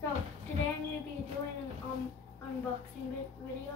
So today I'm going to be doing an um, unboxing video.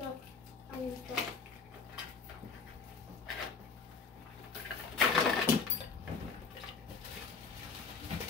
So I'm going to start.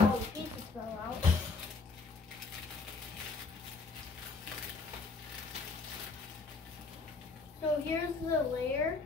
Oh, pieces fell out. So here's the layer.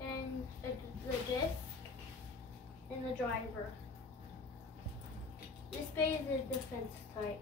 And the, the disc and the driver. Bay is a defense type.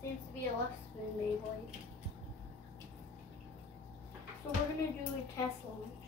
Seems to be a less than Beyblade. So we're gonna do a test launch.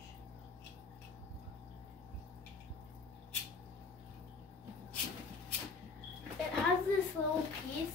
It has this little piece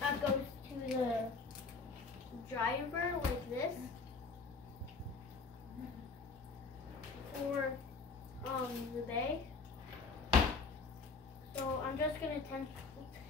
that goes to the driver like this for the bay. So I'm just gonna temp-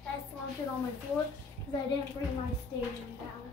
test launch it on my board because I didn't bring my staging down.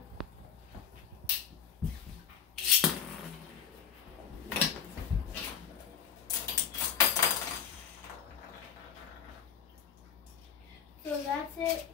So that's it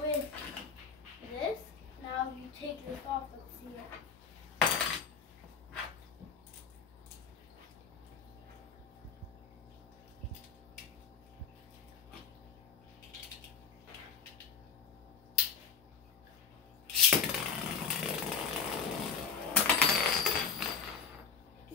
with this. Now you take this off, let's see it.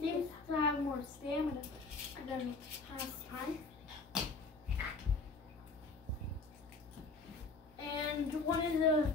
Seems to have more stamina than last time. And one of the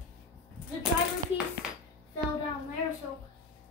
the driver piece fell down there, so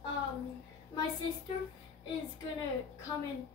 um my sister is gonna come and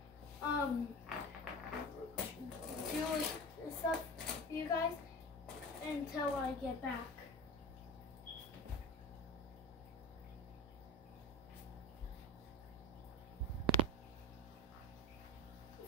um do stuff for you guys until I get back.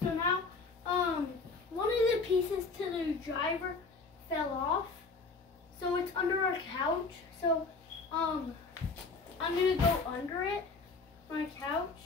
So now, um, one of the pieces to the driver fell off. It's under our couch. So, um, I'm gonna go under it, my couch,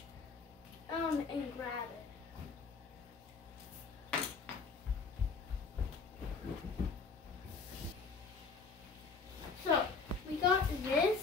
um, and grab it. So we got this,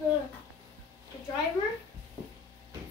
the the driver.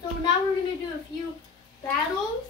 So now we're gonna do a few battles.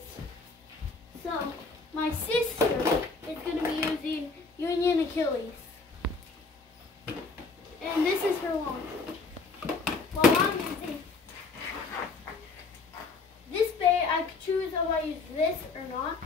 So my sister is gonna be using Union Achilles. And this is her launch. While I'm using this bay, I choose if I use this or not.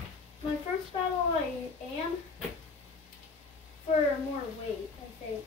My first battle I am for more weight, I think.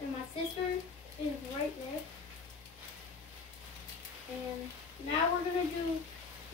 And my sister is right there. And now we're gonna do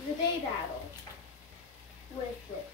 the bay battle with this.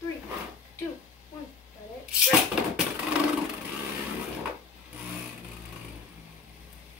Three, two, one, got it.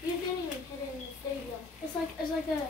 You didn't even hit it in the stadium. It's like it's like a.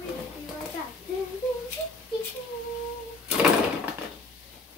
Wait, be right back.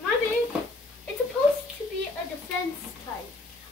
My babe, it's supposed to be a defense type.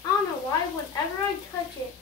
I don't know why. Whenever I touch it,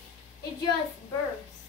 it just bursts.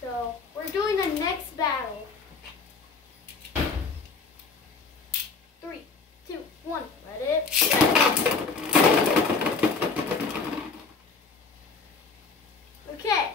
So we're doing the next battle. Three, two, one. Let it. Okay.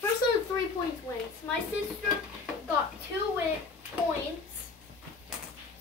First one, three points wins. My sister got two win points.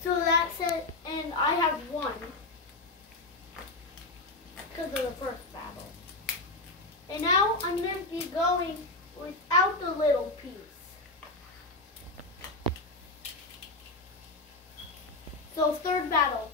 So that's it, and I have one because of the first battle. And now I'm going to be going without the little piece. So third battle.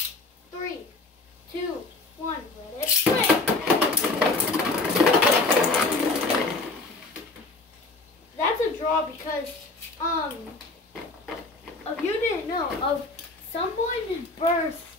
Three, two, one. Let it play. That's a draw because um if you didn't know of someone bursts.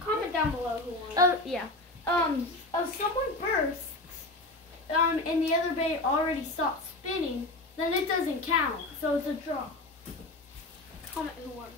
Comment down below who won. Oh, uh, yeah. Um, If someone bursts, um, and the other bay already stopped spinning, then it doesn't count, so it's a draw. Comment who won.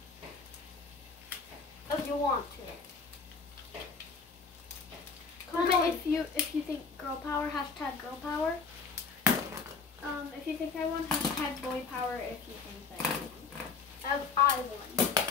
If you want to. Comment if you if you think girl power, hashtag girl power. Um, if you think I won, hashtag boy power if you think I won. I won.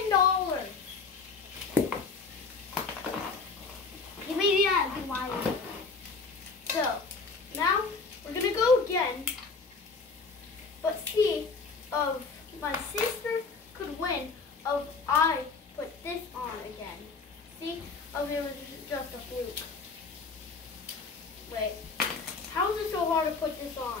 To put this on?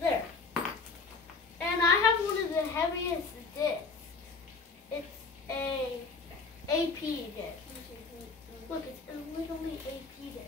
There. And I have one of the heaviest discs. It's a AP disc. Look, it's a literally AP disc.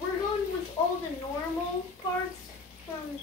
We're going with all the normal parts from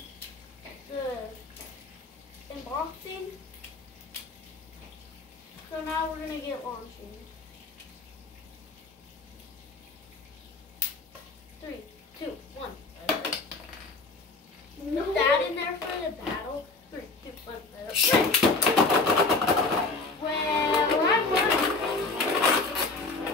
the unboxing. So now we're gonna get launching. Three, two, one. Put that in there for the battle. Three, two, one. Well, I won.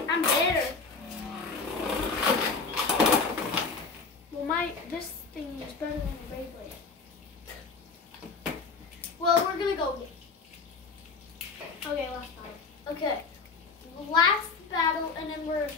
I'm better. Well, my this thing is better than the Beyblade. Well, we're gonna go again. Okay, last time. Okay, last battle, and then we're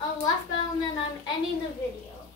uh, last battle, and then I'm ending the video.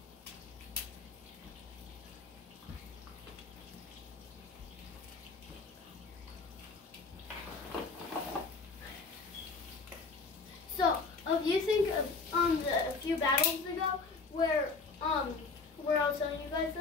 So, if you think of um the a few battles ago where um where I was telling you guys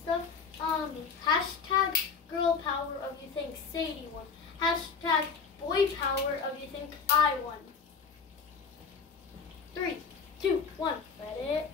stuff, um hashtag girl power of you think Sadie won. Hashtag boy power of you think I won. Three, two, one. Let it.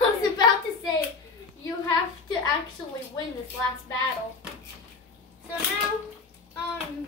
I was about to say you have to actually win this last battle. So now, um,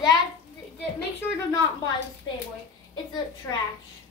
that, that make sure to not buy this Beyblade. It's a trash.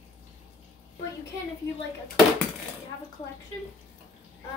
But you can if you like a.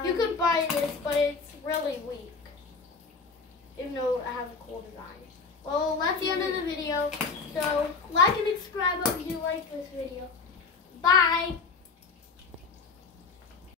You could buy this, but it's really weak. Even though it has a cool design. Well, that's the end of the video. So, like and subscribe if you like this video. Bye!